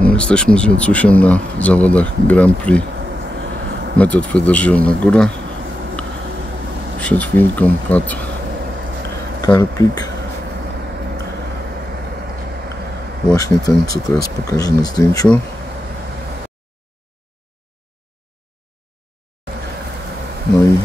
Jesteśmy z Jacusiem na zawodach Grand Prix Metod Feder Zielona Góra. Przed chwilką padł karpik. Właśnie ten, co teraz pokażę na zdjęciu. No i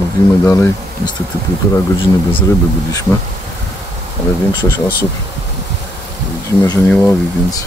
łowimy dalej. Niestety półtora godziny bez ryby byliśmy, ale większość osób widzimy, że nie łowi, więc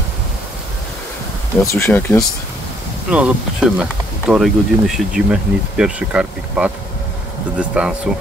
Jacuś jak jest? No zobaczymy. Półtorej godziny siedzimy, nic pierwszy karpik padł z dystansu.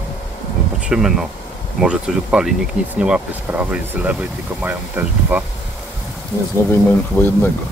Zobaczymy no. Może coś odpali, nikt nic nie łapie z prawej, z lewej, tylko mają też dwa. Nie, z lewej mają chyba jednego.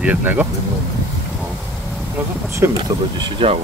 Jednego? jednego. No zobaczymy co będzie się działo.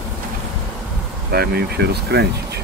Dajmy im się rozkręcić.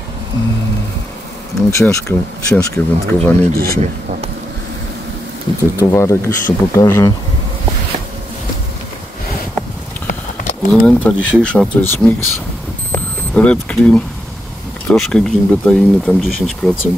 No, ciężkie, ciężkie wędkowanie dzisiaj. Tutaj towarek jeszcze pokażę. Zanęta dzisiejsza to jest mix Red Krill, troszkę green betainy, tam 10%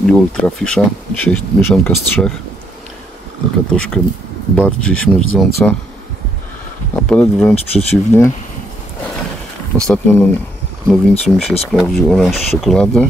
i Ultra Fisha. Dzisiaj mieszanka z trzech. Taka troszkę bardziej śmierdząca. A pelet wręcz przeciwnie. Ostatnio na nowincu mi się sprawdził oranż czekoladę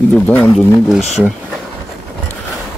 i dodałem do niego jeszcze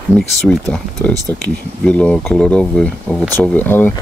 mix sweeta. To jest taki wielokolorowy, owocowy, ale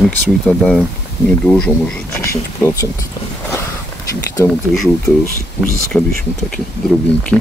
mix sweeta dałem niedużo, może 10%. Tam. Dzięki temu te żółte uz- uzyskaliśmy takie drobinki.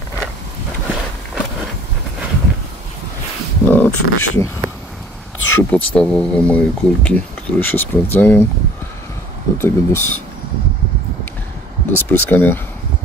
No oczywiście trzy podstawowe moje kulki, które się sprawdzają. Do tego do, do spryskania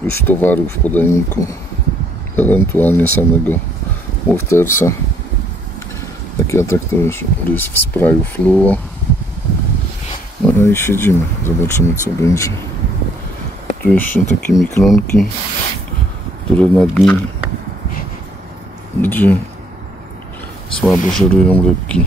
już towaru w podajniku, ewentualnie samego Woltersa. Taki atraktor jest w sprayu fluo. No i siedzimy, zobaczymy co będzie. Tu jeszcze takie mikronki, które na dni, gdzie słabo żerują rybki,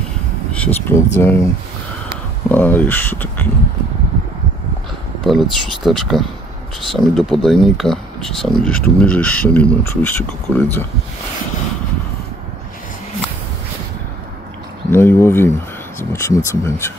się sprawdzają. A jeszcze taki palet szósteczka, czasami do podajnika, czasami gdzieś tu bliżej strzelimy, oczywiście kukurydzę. No i łowimy, zobaczymy co będzie.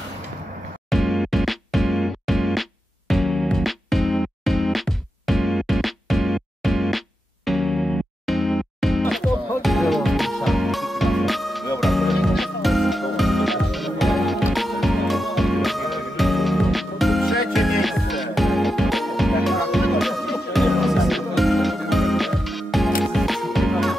Oh.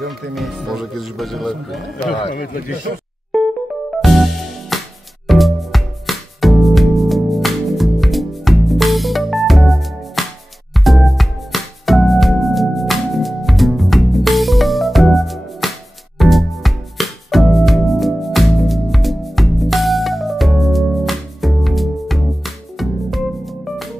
Piąte miejsce. Może kiedyś będzie lepiej. Tak.